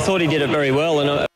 I thought he did it very well, and uh,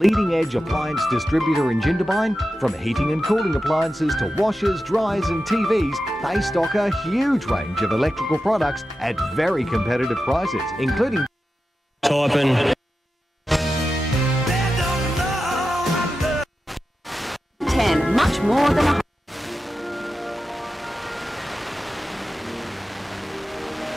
Leading edge appliance distributor in Jindabyne, from heating and cooling appliances to washers, dryers and TVs, they stock a huge range of electrical products at very competitive prices, including type and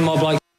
my bloke Mullins.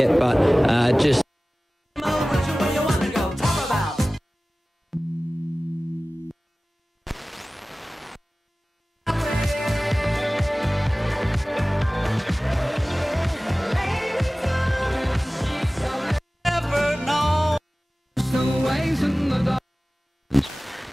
Yeah, but uh, just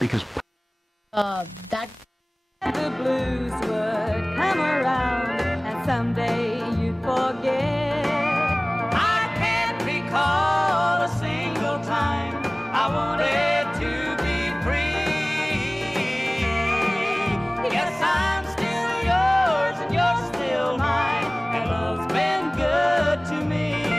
because Uh,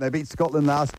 They beat Scotland last.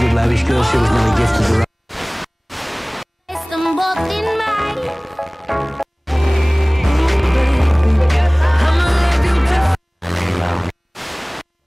good lavish girl. She was nearly gifted the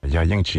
giờ dân chỉ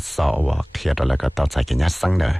sợ và kia đó là cái tao chạy cái nhà sáng nữa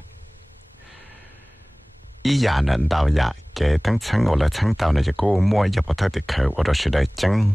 ý giả nền tao giả cái tăng sáng ngồi là sáng tao này chỉ cô mua giờ bỏ thơ thì khởi và đó sự đời chẳng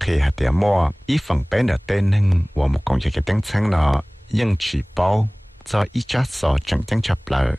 khi hạt tiền mua ý phần bé nợ tên nâng và một công việc cái tăng sáng nó dân chỉ bao cho ít chát sọ chẳng chẳng chập lỡ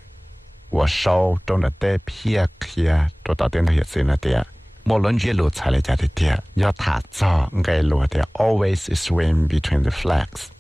và sau trong là tê pia kia cho tạo tiền thiệt sự là tiệt một lần chia lụt xài lại chả thì tiệt do thả cho ngay lụt tiệt always swim between the flags.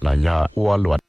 Là do ua lụt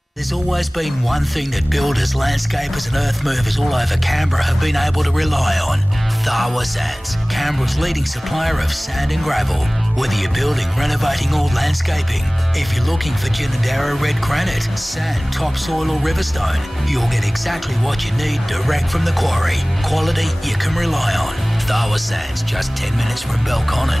There's always been one thing that builders, landscapers and earth movers all over Canberra have been able to rely on. Tharwa Sands, Canberra's leading supplier of sand and gravel. Whether you're building, renovating or landscaping, if you're looking for Ginninderra red granite, sand, topsoil or riverstone, you'll get exactly what you need direct from the quarry. Quality you can rely on. Tharwa Sands, just 10 minutes from Belconnen.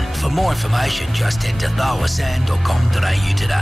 For more information, just head to tharwasand.com.au today.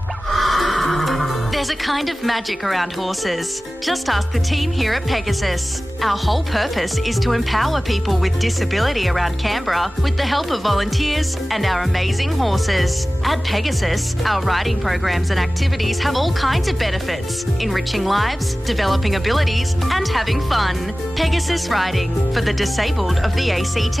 Kind of magic around horses. Just ask the team here at Pegasus. Our whole purpose is to empower people with disability around Canberra with the help of volunteers and our amazing horses. At Pegasus, our riding programs and activities have all kinds of benefits, enriching lives, developing abilities, and having fun. Pegasus Riding for the disabled of the ACT.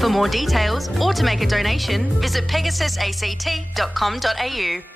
For more details or to make a donation, visit pegasusact.com.au.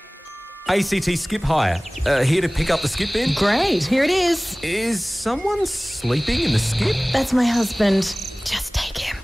ACT Skip Hire. Uh, here to pick up the skip bin. Great, here it is. Is someone sleeping in the skip? That's my husband.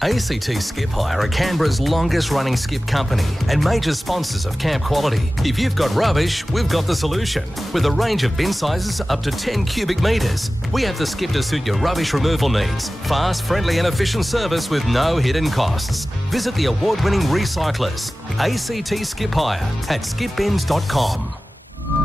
ACT Skip Hire are Canberra's longest running skip company and major sponsors of Camp Quality. If you've got rubbish, we've got the solution. With a range of bin sizes up to 10 cubic metres, we have the skip to suit your rubbish removal needs. Fast, friendly, and efficient service with no hidden costs. Visit the award winning recyclers, ACT Skip Hire at skipbins.com.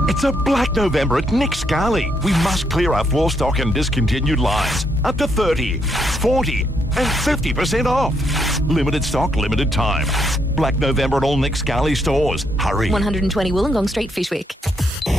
It's a black November at Nick Scali. We must clear our floor stock and discontinued lines. Up to 30, 40, and 50% off. Limited stock, limited time. Black November at all Nick Scali stores. Hurry. 120 Wollongong Street, Fyshwick.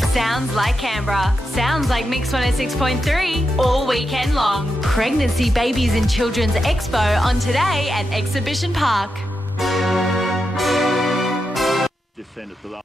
Sounds like Canberra. Sounds like Mix 106.3 all weekend long. Pregnancy, Babies and Children's Expo on today at Exhibition Park. Just send it to the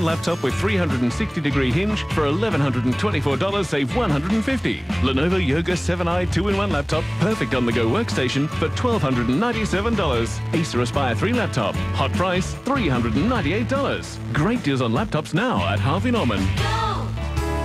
Two-in-one laptop with 360 degree hinge for $1,124, save 150. Lenovo Yoga 7i 2-in-1 laptop, perfect on-the-go workstation for $1,297. Acer Aspire 3 laptop, hot price $398. Great deals on laptops now at Harvey Norman.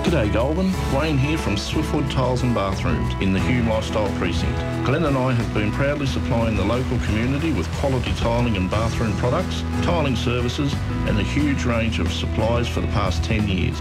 G'day Goulburn, Wayne here from Swiftwood Tiles and Bathrooms in the Hume Lifestyle Precinct. Glenn and I have been proudly supplying the local community with quality tiling and bathroom products, tiling services and a huge range of supplies for the past 10 years.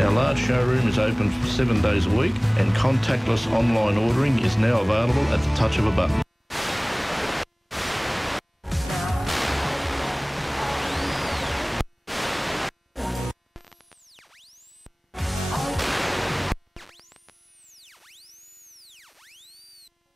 Our large showroom is open seven days a week and contactless online ordering is now available at the touch of a button.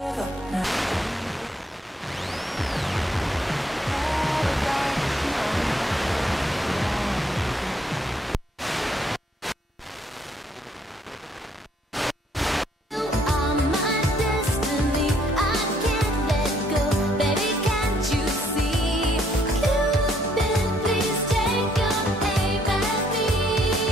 해서